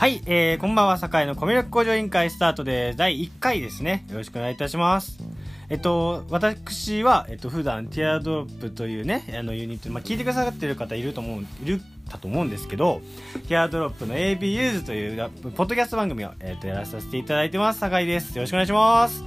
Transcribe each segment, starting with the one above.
はい、えー、こんばんは、堺のコミュ力向上委員会スタートで第1回ですね。よろしくお願いいたします。えっと、私は、えっと、普段、ティアドロップというね、あのユニット、まあ、聞いてくださってる方いると思う、いるかと思うんですけど、ティアドロップの AB ユーズというラポッドキャスト番組を、えっと、やらさせていただいてます。堺です。よろしくお願いします。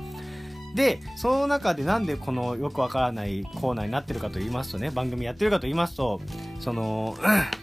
で、その中でなんでこのよくわからないコーナーになってるかと言いますとね、番組やってるかと言いますと、その、うん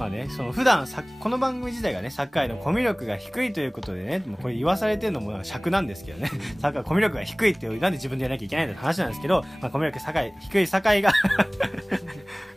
まあね、その普段さこの番組自体がねサッカーへのコミュ力が低いということでねもうこれ言わされてるのも尺なんですけどね。サッカーコミュ力が低いってなんで自分でやらなきゃいけないんだって話なんですけど、まあ、コミュ力堺低い堺が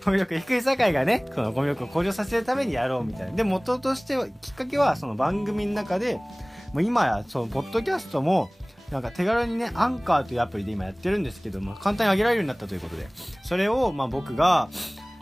コミュ力低い堺がねこのコミュ力を向上させるためにやろうみたいな。で元としてはきっかけはその番組の中でもう今やそのポッドキャストもなんか手軽にねアンカーというアプリで今やってるんですけど、まあ、簡単に上げられるようになったということで。それをまあ僕が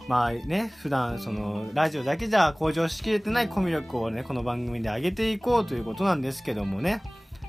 まあね普段そのラジオだけじゃ向上しきれてないコミュ力をねこの番組で上げていこうということなんですけどもね。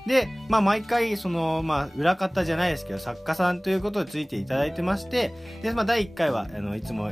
でまあ毎回そのまあ裏方じゃないですけど作家さんということでついていただいてましてでまあ第1回はあのいつも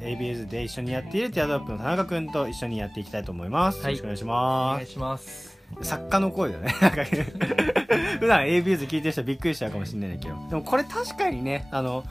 ABS で一緒にやっているティアドロップの田中君と一緒にやっていきたいと思います、はい。よろしくお願いしおます。願いします。作家の声だね。なんか 普段 ABS 聞いてる人はびっくりしちゃうかもしれないんだけど。でもこれ確かにねあの、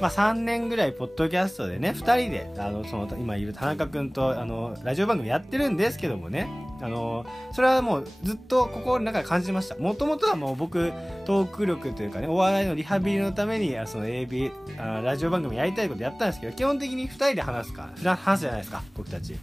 まあ、3年ぐらいポッドキャストでね2人であのその今いる田中君とあのラジオ番組やってるんですけどもねあのそれはもうずっと心の中で感じました。もともとはもう僕トーク力というかねお笑いのリハビリのためにその AB あラジオ番組やりたいことやったんですけど基本的に2人で話すか話すじゃないですか僕たち。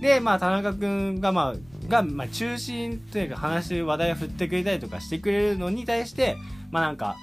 でまあ田中君がまあが、まあ、中心というか話話題を振ってくれたりとかしてくれるのに対してまあなんか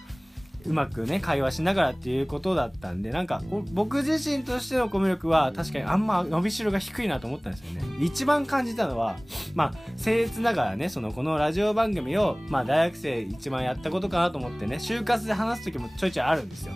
うまくね会話しながらっていうことだったんでなんか僕自身としてのコミュ力は確かにあんま伸びしろが低いなと思ったんですよね。一番感じたのはまあ僭越ながらねそのこのラジオ番組をまあ大学生一番やったことかなと思ってね就活で話す時もちょいちょいあるんですよ。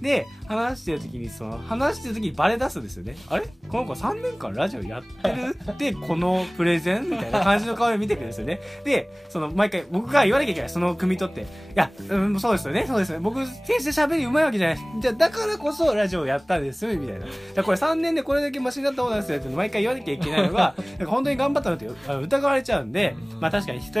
で話してる時にその話してる時にバレ出すんですよね。あれ？この子3年間ラジオやってる？ってこのプレゼン？みたいな感じの顔で見てくるんですよね。でその毎回僕が言わなきゃいけない。その汲み取って。いや、うん、そうですよね。そうですよね。僕決して喋りうまいわけじゃない。じゃあだからこそラジオをやったんですよみたいな。だこれ3年でこれだけマシになったことなんですよって毎回言わなきゃいけないのが 本当に頑張ったのって疑われちゃうんでうん。まあ確かに一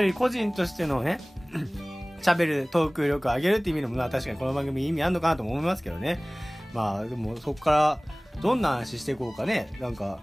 人個人としてのね喋るトーク力を上げるっていう意味でもまあ確かにこの番組意味あるのかなと思いますけどね。まあでもそこからどんな話していこうかね。なんか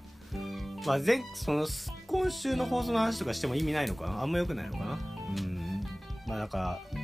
まあ前その今週の放送の話とかしても意味ないのかな？あんま良くないのかな？うん。まあだから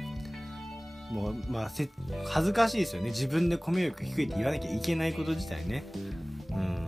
もうまあせ恥ずかしいですよね。自分でコミュ力低いって言わなきゃいけないこと自体ね。うん。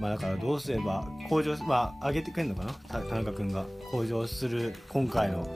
まあだからどうすれば向上まあ上げてくれるのかな？田中君が向上する今回の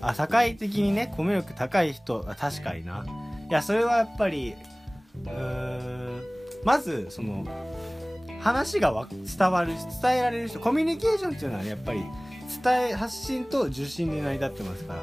あ社会的にねコミュ力高い人あ確かにな。いやそれはやっぱりうんまずその話が伝わる伝えられる人コミュニケーションっていうのはねやっぱり伝え発信と受信で成り立ってますから。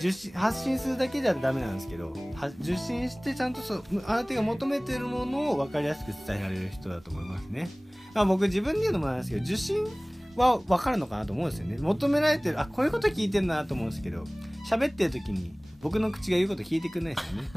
受信発信するだけじゃダメなんですけど受信してちゃんとそう相手が求めてるものを分かりやすく伝えられる人だと思いますね、まあ、僕自分で言うのもなんですけど受信は分かるのかなと思うんですよね。求められてるあこういうこと聞いてんだなと思うんですけど喋ってる時に僕の口が言うこと聞いてくれないですよね。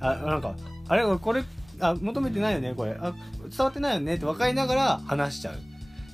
あなんかあれこれあ求めてないよねこれ。あ伝わってないよねって分かりながら話しちゃう。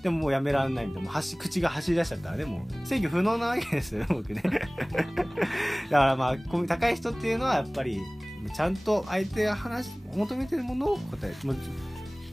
でももうやめられないみたいな。もう走口が走り出しちゃったらねもう。制御不能なわけですよね 僕ね。だからまあ高い人っていうのはやっぱりちゃんと相手が話求めてるものを答える。もう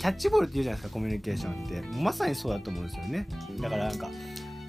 キャッチボールって言うじゃないですかコミュニケーションって。まさにそうだと思うんですよね。だからなんか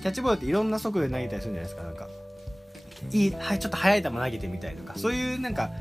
キャッチボールっていろんな速度で投げたりするんじゃないですかなんか。いい、はい、ちょっと速い球投げてみたりとか。そういうなんか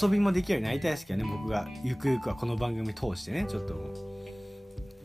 遊びもできるようになりたいですけどね僕が。ゆくゆくはこの番組通してねちょっとも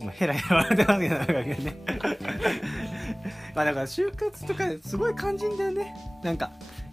う、まあ、ヘラヘラ笑ってますけどなんかね。まあだから就活とかすごい肝心だよね。なんか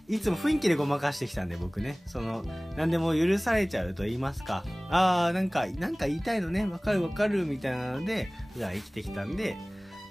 いつも雰囲気でごまかしてきたんで僕ね。その何でも許されちゃうと言いますか。ああなんかなんか言いたいのね。わかるわかるみたいなのでじゃあ生きてきたんで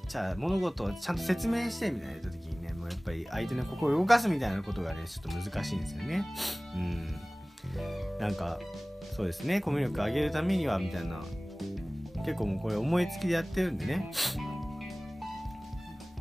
じゃあ物事をちゃんと説明してみたいな時にねもうやっぱり相手の心を動かすみたいなことがねちょっと難しいんですよね。うん。なんかそうですね。コミュ力上げるためにはみたいな。結構もうこれ思いつきでやってるんでね。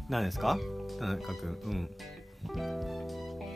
何ですか？田中君。うん。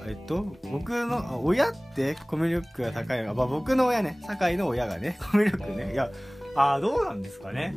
えっと僕のあ親ってコミュ力が高いのが、まあ、僕の親ね酒井の親がねコミュ力ねいやああどうなんですかね。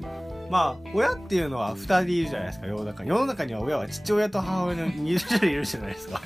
まあ親っていうのは2人いるじゃないですか世の中。世の中には親は父親と母親の2種類いるじゃないですか。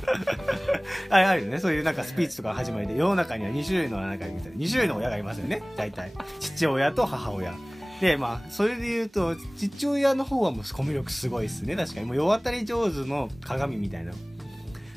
あ あるよね。そういうなんかスピーチとか始まりで世の中には2種類のなんかみたいな。2種類の親がいますよね大体。父親と母親。でまあそれで言うと父親の方はもうコミュ力すごいっすね。確かに。もう世渡り上手の鏡みたいな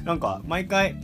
なんか毎回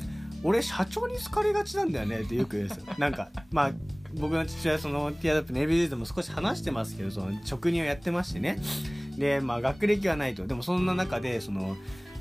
俺社長に好かれがちなんだよねってよく言うんですよ。なんかまあ僕の父親そのティアドップの ABD でも少し話してますけどその職人をやってましてね。でまあ学歴はないと。でもそんな中でその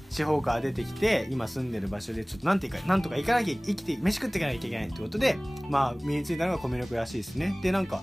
地方から出てきて今住んでる場所でちょっとなんていうかな。んとか行かなきゃ生きて飯食っていかなきゃいけないってことでまあ身についたのがコミュ力らしいですね。でなんか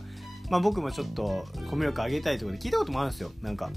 まあ僕もちょっとコミュ力上げたいってことで聞いたこともあるんですよ。なんか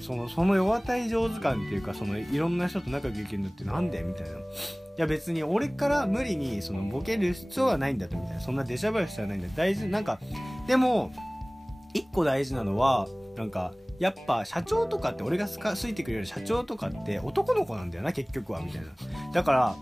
そのその世渡り上手感っていうかそのいろんな人と仲良くできるのってなんでみたいないや別に俺から無理にそのボケる必要はないんだとみたいなそんな出しゃばる必要はないんだ大事なんかでも一個大事なのはなんかやっぱ社長とかって俺が好いてくれる社長とかって男の子なんだよな結局はみたいなだから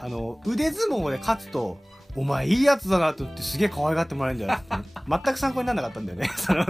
あの腕相撲で勝つとお前いいやつだなと思ってすげえ可愛がってもらえるんだよ全く参考にならなかったんだよねその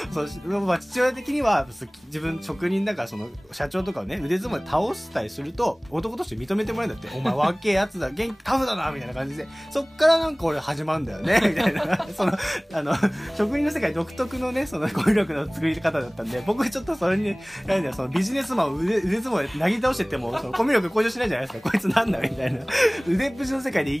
そう まあ、父親的には自分職人だからその社長とかをね腕相撲で倒したりすると男として認めてもらえるんだって。お前若えやつだ。元気タフだなみたいな感じで。そっからなんか俺始まるんだよねみたいな。そのあの職人の世界独特のねその語彙力の作り方だったんで僕ちょっとそれに何だそのビジネスマンを腕腕相撲でなぎ倒してってもそのコミュ力向上しないじゃないですか。こいつなんだみたいな。腕っぷしの世界で生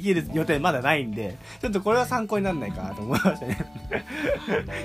きる予定まだないんでちょっとこれは参考にならないかなと思いましたね。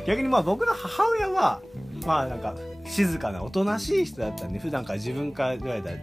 逆にまあ僕の母母親はまあなんか静かなおとなしい人だったんで普段から自分から言われたら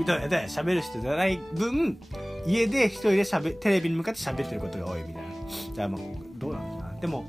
うだうだ喋る人じゃない分家で一人でしゃべテレビに向かって喋ってることが多いみたいなじゃあまあどうなのかな。でも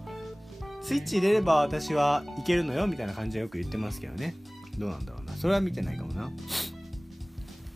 スイッチ入れれば私はいけるのよみたいな感じはよく言ってますけどね。どうなんだろうな。それは見てないかもな。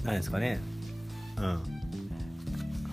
何ですかね。うん。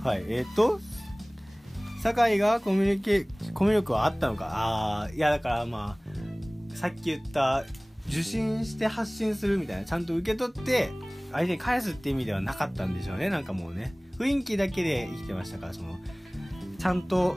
はいえっ、と酒井がコミュニケコミュ力はあったのか。ああいやだからまあさっき言った受信して発信するみたいなちゃんと受け取って相手に返すって意味ではなかったんでしょうね。なんかもうね。雰囲気だけで生きてましたからそのちゃんと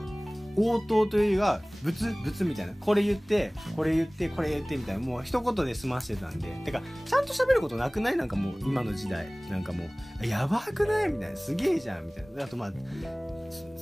応答というよりは物物みたいな。これ言ってこれ言ってこれ言ってみたいな。もう一言で済ましてたんで。てかちゃんと喋ることなくない？なんかもう今の時代。なんかもうやばくない？みたいな。すげえじゃん。みたいな。あとまあう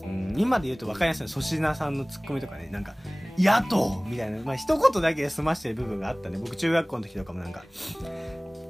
ん今で言うと分かりやすい粗品さんのツッコミとかね。なんか「野党!」みたいな、まあ一言だけで済ましてる部分があったんで僕中学校の時とかもなんか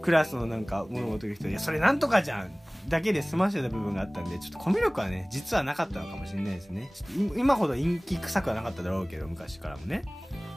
クラスのなんか物事言う人「いやそれなんとかじゃん!」だけで済ましてた部分があったんでちょっとコミュ力はね実はなかったのかもしれないですね。ちょっと今ほど陰気臭くはなかっただろうけど昔からもね。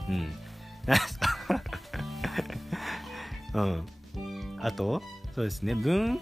うん。何すかうん。あとそうですね。文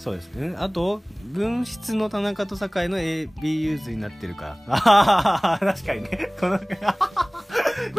そうですね。あと分室の田中と酒井の AB ユーズになってるか。あ あ確かにね。この こ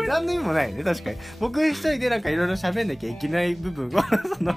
れ何の意味もないね。確かに。僕一人でなんかいろいろ喋んなきゃいけない部分は その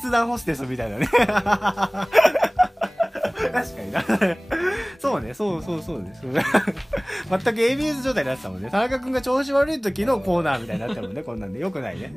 筆談ホステスみたいなね。確かにな。そうね。そうそうそうです。全く ABS 状態になってたもんね。田中君が調子悪い時のコーナーみたいになったもんね。こんなんで。よくないね。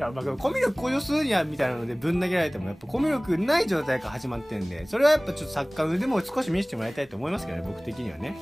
やまあコミュ力向上するにはみたいなのでぶん投げられてもやっぱコミュ力ない状態から始まってんでそれはやっぱちょっと作家の腕も少し見せてもらいたいと思いますけどね僕的にはね。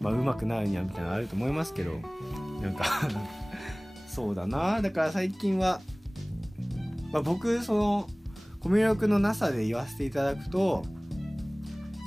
まあうまくなるにはみたいなのあると思いますけどなんか そうだな。だから最近は、まあ、僕そのコミュ力のなさで言わせていただくと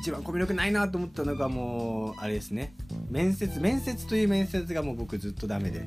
一番コミュ力ないなと思ったのがもうあれですね。面接面接という面接がもう僕ずっとダメで。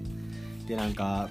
でなんか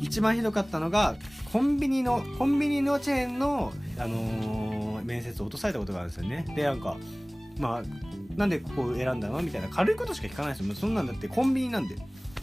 一番ひどかったのがコンビニのコンビニのチェーンの、あのー、面接を落とされたことがあるんですよね。でなんかまあなんでここを選んだのみたいな軽いことしか聞かないですよ。そんなんだってコンビニなんで。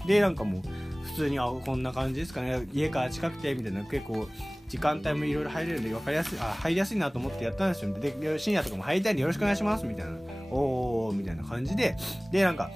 でなんかもう普通にあこんな感じですかね。家から近くてみたいな。結構時間帯もいろいろ入れるんで分かりやすいあ入りやすいなと思ってやったんですよ。で深夜とかも入りたいんでよろしくお願いしますみたいな。おおみたいな感じで。でなんか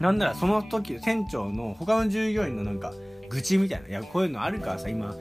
なんならその時店長の他の従業員のなんか愚痴みたいな。いやこういうのあるからさ今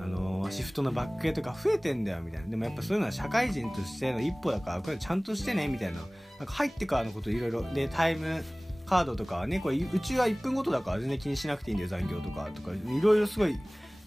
あのシフトのバック系とか増えてんだよみたいな。でもやっぱそういうのは社会人としての一歩だからこれちゃんとしてねみたいな。なんか入ってからのこといろいろでタイムカードとかはねこれうちは1分ごとだから全然気にしなくていいんだよ残業とかとか。いろいろすごい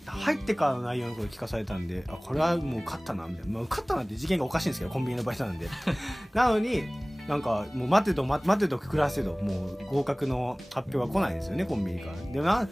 入ってからの内容のこと聞かされたんであこれはもう勝ったなみたいな、まあ、勝ったなって事件がおかしいんですけどコンビニの場所なんで。なのになんかもう待てど待てど暮らせどもう合格の発表が来ないんですよねコンビニから。でな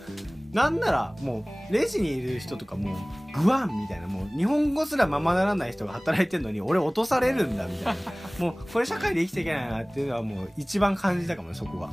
なんならもうレジにいる人とかもうグワンみたいなもう日本語すらままならない人が働いてるのに俺落とされるんだみたいな。もうこれ社会で生きていけないなっていうのはもう一番感じたかもねそこは。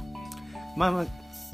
まあまあ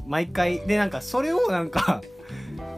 毎回。でなんかそれをなんか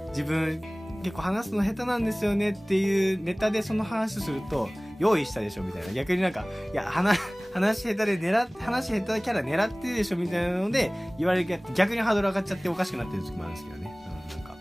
自分結構話すの下手なんですよねっていうネタでその話すると用意したでしょみたいな。逆になんかいや話話下手で狙話下手キャラ狙ってるでしょみたいなので言われる逆にハードル上がっちゃっておかしくなってる時もあるんですけどね、うん、なんか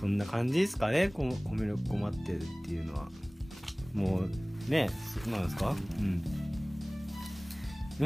そんな感じですかね。この米力困ってるっていうのは。もうねそうなんですか？うん。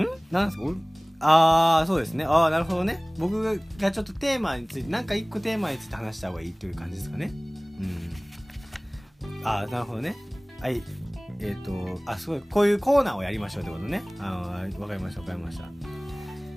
ん？なんですか？ああそうですね。ああなるほどね。僕がちょっとテーマについてなんか一個テーマについて話した方がいいという感じですかね。うん。ああなるほどね。はい。えっ、ー、とあすごいこういうコーナーをやりましょうってことね。あわかりましたわかりました。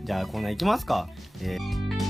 じゃあコーナーいきますか。えー、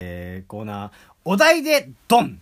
えー、コーナーお題でドン。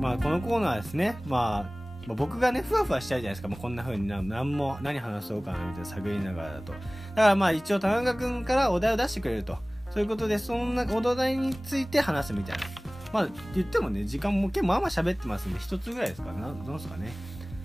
まあこのコーナーですね。まあ、僕がねふわふわしちゃうじゃないですか、まあ、こんな風にな何も何話そうかなみたいな探りながらだと。だからまあ一応田中君からお題を出してくれると。そういうことでそんなお題について話すみたいな。まあ言ってもね時間も結構まあまあ喋ってますんで一つぐらいですかなどうですかね。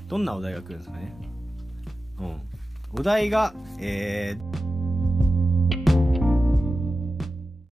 どんなお題が来るんですかね。うん。お題がえー、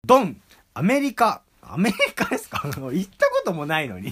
ドン。アメリカ。アメリカですか？行ったこともないのに。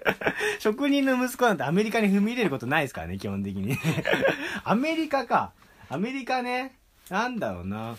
職人の息子なんてアメリカに踏み入れることないですからね、基本的に。アメリカか。アメリカね。なんだろうな。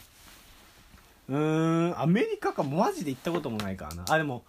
うん、アメリカか、マジで行ったこともないからな。あ、でも、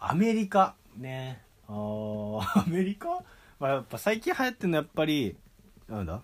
アメリカ、ね。あ、アメリカ？まあ、やっぱ最近流行ってるのはやっぱり、なんだ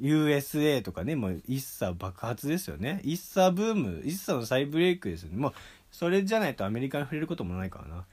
？USA とかね、もう一茶爆発ですよね。一茶ブーム、一茶の再ブレイクですよね。もう、それじゃないとアメリカに触れることもないからな。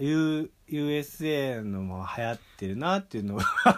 USA のも流行ってるなっていうのが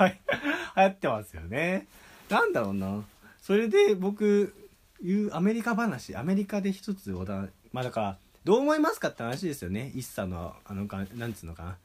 流行ってますよね。なんだろうな。それで僕、いうアメリカ話アメリカで一つおだまあだからどう思いますかって話ですよね。一茶のあのかなんつうのかな。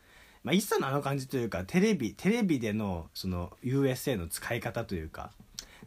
まあ一茶のあの感じというかテレビテレビでのその USA の使い方というか。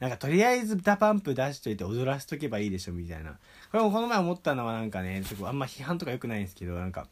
なんかとりあえずダパンプ出しといて踊らせとけばいいでしょみたいな。これもこの前思ったのはなんかねちょっとあんま批判とか良くないんですけどなんか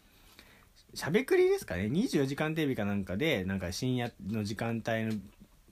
しゃべくりですかね。24時間テレビかなんかでなんか深夜の時間帯の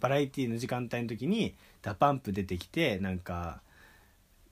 バラエティの時間帯の時に DA PUMP 出てきてなんか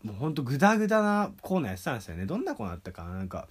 もうほんとグダグダなコーナーやってたんですよね。どんなコーナーだったかな？なんか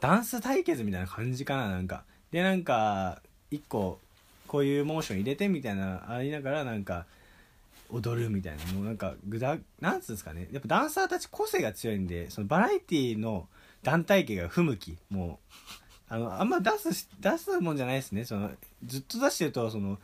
ダンス対決みたいな感じかな？なんか。でなんか一個こういうモーション入れてみたいなありながらなんか踊るみたいな。もうなんかグダなんつうんですかね？やっぱダンサーたち個性が強いんでそのバラエティの団体系が不向きもうあのあんま出す出すもんじゃないですね。そのずっと出してるとその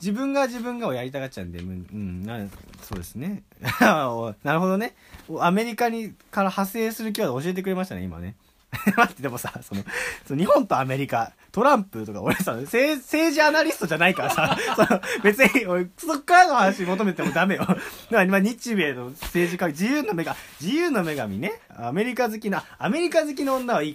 自分が自分がをやりたがっちゃうんで、うん、なそうですね。なるほどね。アメリカにから派生するキーワード教えてくれましたね、今ね。待って、でもさ、その、その日本とアメリカ、トランプとか、俺さ、政治アナリストじゃないからさ、その別に、俺、そっからの話求めてもダメよ。だから、まあ、日米の政治家、自由の女神、自由の女神ね。アメリカ好きな、アメリカ好きの女はいい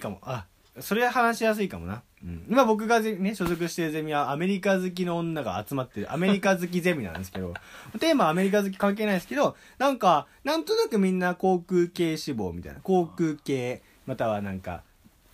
かも。あ、それは話しやすいかもな。うん、今僕がね、所属してるゼミはアメリカ好きの女が集まってるアメリカ好きゼミなんですけど、テーマはアメリカ好き関係ないですけど、なんか、なんとなくみんな航空系志望みたいな、航空系、またはなんか、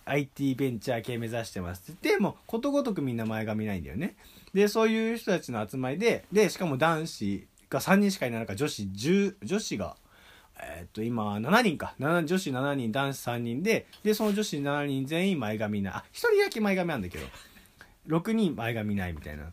IT ベンチャー系目指してますって言って、もことごとくみんな前髪ないんだよね。で、そういう人たちの集まりで、で、しかも男子が3人しかいない中、女子10、女子がえ、っと、今、7人か。女子7人、男子3人で、で、その女子7人全員前髪ない。あ、1人だけ前髪なんだけど、6人前髪ないみたいな。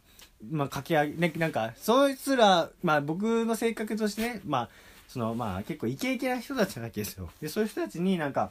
まあ、掛け上げ、ね、なんか、そいつら、まあ、僕の性格としてね、まあ、その、まあ、結構イケイケな人たちなわけですよ。で、そういう人たちになんか、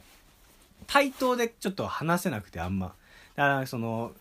対等でちょっと話せなくて、あんま。だから、その、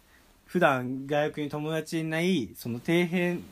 普段大学に友達いない、その底辺、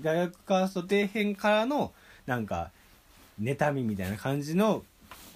大学カースト底辺からの、なんか、妬みみたいな感じの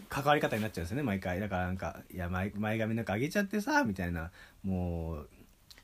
関わり方になっちゃうんですよね毎回。だからなんか「いや前髪なんかあげちゃってさ」みたいな。もう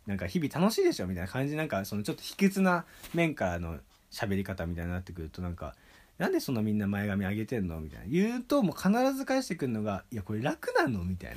なんか日々楽しいでしょみたいな感じ。なんかそのちょっと卑屈な面からの喋り方みたいになってくるとなんか「なんでそんなみんな前髪上げてんの?」みたいな。言うともう必ず返してくるのが「いやこれ楽なの?」みたいな。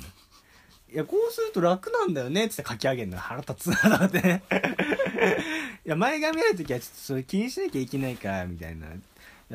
いやこうすると楽なんだよねっつって書き上げるの腹立つなって。ねいや前髪ある時はちょっとそれ気にしなきゃいけないからみたいな。だ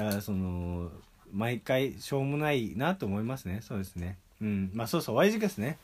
からその毎回しょうもないなと思いますね。そうですね。うん。まあそうそう Y 字ですね。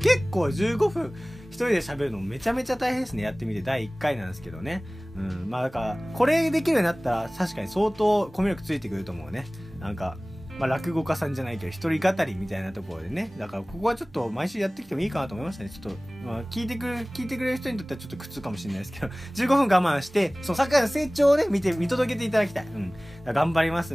結構15分一人で喋るのめちゃめちゃ大変ですね。やってみて第1回なんですけどね。うん。まあだからこれできるようになったら確かに相当コミュ力ついてくると思うね。なんかまあ、落語家さんじゃないけど一人語りみたいなところでね。だからここはちょっと毎週やってきてもいいかなと思いましたね。ちょっと、まあ、聞いてくれ聞いてくれる人にとってはちょっと苦痛かもしれないですけど。15分我慢してその酒井の成長をね見て見届けていただきたい、うん、頑張ります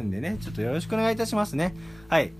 んでね。ちょっとよろしくお願いいたしますね。はい。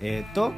えー、っと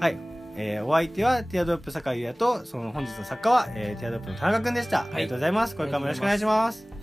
はい。えー、お相手はティアドロップ酒井優也とその本日の作家は、えー、ティアドロップの田中君でした、はい、ありがとうございます。これからもよろしくお願いします